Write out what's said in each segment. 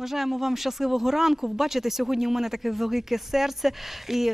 Бажаємо вам щасливого ранку. Бачите, сьогодні у мене таке велике серце і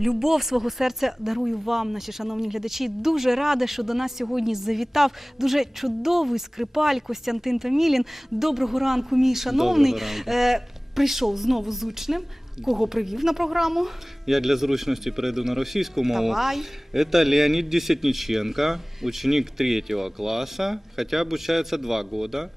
любов свого серця дарую вам, наші шановні глядачі. Дуже рада, що до нас сьогодні завітав дуже чудовий скрипаль Костянтин Томілін. Доброго ранку, мій шановний. Доброго ранку. Е, прийшов знову з учнем. Кого привів на програму? Я для зручності перейду на російську мову. Давай. Это Леонид Десятниченко, ученик третьего класса, хотя обучается два года.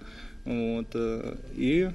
Вот, и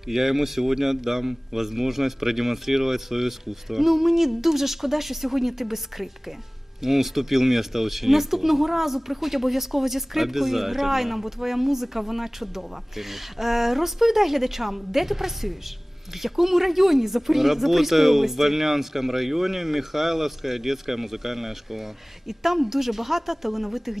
я ему сегодня дам возможность продемонстрировать свое искусство. Ну мені дуже шкода, що сьогодні ти без скрипки. Он уступил место ученику. Наступного разу приходь обов'язково зі скрипкою і грай нам, бо твоя музика вона чудова. Конечно. Е, розповідай глядачам, де ти працюєш? В якому районі Запорі... Запорізької Работаю в області? Вольнянском районе, Михайловская детская музыкальная школа. І там дуже багато талановитих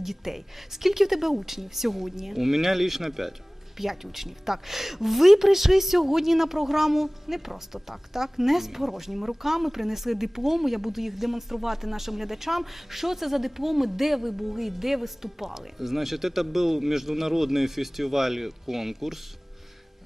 дітей. Скільки в тебе учнів сьогодні? У меня лично пять. П'ять учнів. Так. Ви прийшли сьогодні на програму не просто так, так? Не з порожніми руками, принесли дипломи. Я буду їх демонструвати нашим глядачам. Що це за дипломи, де ви були, де виступали? Значит, это был международный фестиваль-конкурс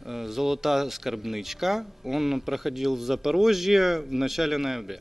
э, «Золота скорбничка». Он проходил в Запорожье в начале ноября.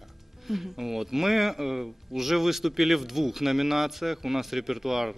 Вот. Мы э, уже выступили в двух номинациях. У нас репертуар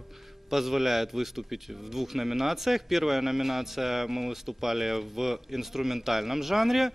позволяет выступить в двух номинациях. Первая номинация мы выступали в инструментальном жанре,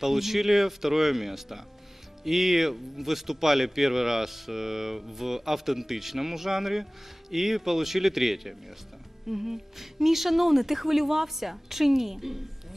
получили второе место. И выступали первый раз э, в автентичном жанре и получили третье место. Угу. Мій шановний, ти хвилювався чи ні?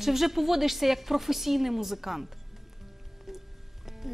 Чи вже поводишся як професійний музикант?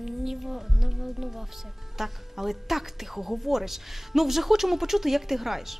Не, во- не волнувався. Так, але так тихо говориш. Ну, вже хочемо почути, як ти граєш.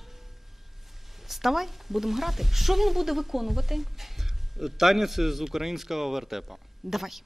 Вставай, будемо грати. Що він буде виконувати? Танець з українського вертепа. Давай.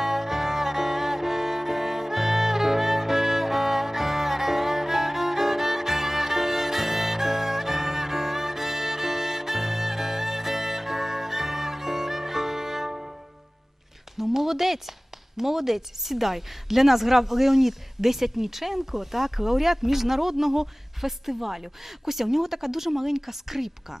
молодець. Молодець, сідай. Для нас грав Леонід Десятніченко, так, лауреат міжнародного фестивалю. Костя, в нього така дуже маленька скрипка.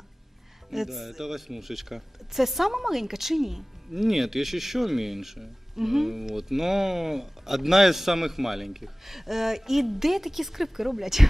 Э, Да, ц- это восьмушечка. Це сама маленька чи ні? Нет, есть еще меньше. Мгм. Э, Вот, но одна из самых маленьких. Е, і де такі скрипки роблять?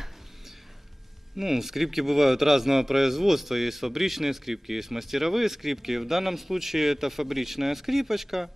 Ну, скрипки бывают разного производства. Есть фабричные скрипки, есть мастеровые скрипки. В данном случае это фабричная скрипочка.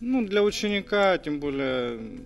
Ну, для ученика, тем более м,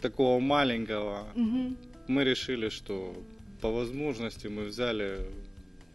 такого маленького, Угу. мы решили, что по возможности мы взяли...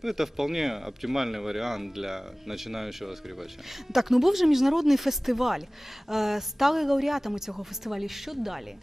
Это вполне оптимальный вариант для начинающего скрипача. Так, ну був же міжнародний фестиваль. Е, стали лауреатами цього фестивалю. Що далі?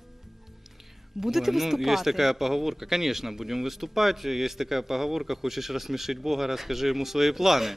Будете Ой, виступати? Ну, есть такая поговорка, конечно, будем выступать. Есть такая поговорка, хочешь рассмешить Бога, расскажи ему свои планы.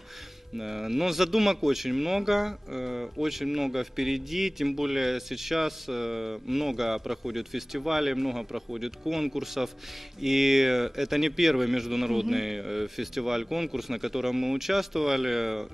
Э, Но задумок очень много, э, очень много впереди, тем более сейчас э, много проходит фестивалей, много проходит конкурсов, и это не первый международный э, фестиваль-конкурс, на котором мы участвовали.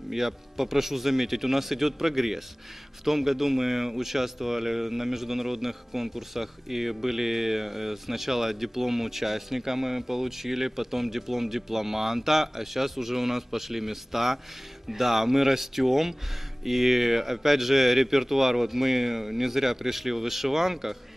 Э, Я попрошу заметить, у нас идет прогресс. В том году мы участвовали на международных конкурсах и были э, сначала диплом участника мы получили, потом диплом дипломанта, а сейчас уже у нас пошли места. Да, мы растем. И опять же репертуар, вот мы не зря пришли в вышиванках, э,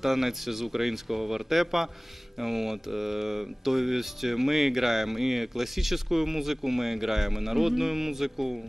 танець з українського вертепа. Вот, э, то есть мы играем и классическую музыку, мы играем и народную музыку.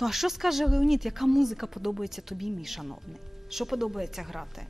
Ну а що скаже Леонід, яка музика подобається тобі, мій шановний? Що подобається грати?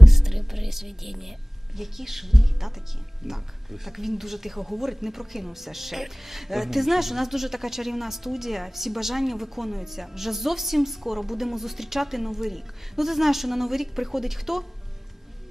Быстрые произведения. Які швидкі, та такі? Так. Так він дуже тихо говорить, не прокинувся ще. Е, Ти знаєш, у нас дуже така чарівна студія, всі бажання виконуються. Вже зовсім скоро будемо зустрічати Новий рік. Ну ти знаєш, що на Новий рік приходить хто?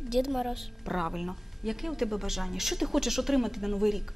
Дед Мороз. Правильно. Яке у тебе бажання? Що ти хочеш отримати на Новий рік?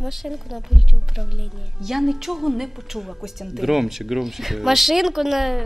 Машинку на пульте управления. Я нічого не почула, Костянтин. Громче, громче. Машинку на,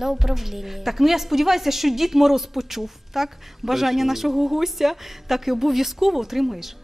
на управлінні. Так, ну я сподіваюся, що Дід Мороз почув так бажання нашого гостя. Так і обов'язково отримаєш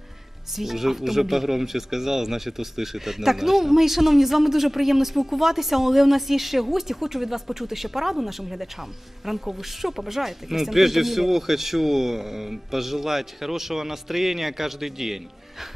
свій Уже, автомобіль. уже погромче сказал, значит услышит Так, однозначно. ну мої шановні, з вами дуже приємно спілкуватися, але у нас є ще гості. Хочу від вас почути ще пораду нашим глядачам. Ранкову що побажаєте? Ну, Костянтин прежде Данілов? всего хочу э, пожелать хорошего настроения каждый день.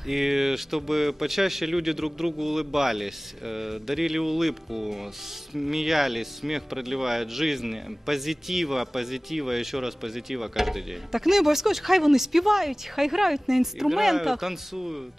И чтобы почаще люди друг другу улыбались, э, дарили улыбку, смеялись, смех продлевает жизнь, позитива, позитива, еще раз позитива каждый день. Так не обов'язково, хай вони співають, хай грають на інструментах. Танцуют.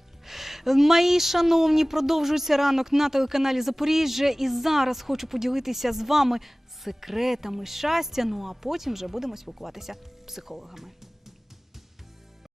Мої шановні, продовжується ранок на телеканалі Запоріжжя. І зараз хочу поділитися з вами секретами щастя. Ну а потім вже будемо спілкуватися з психологами.